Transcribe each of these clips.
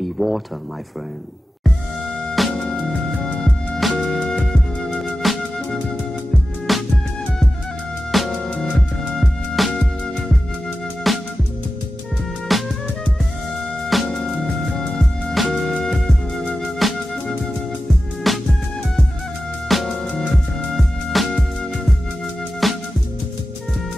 Be water, my friend.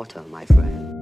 Water, my friend.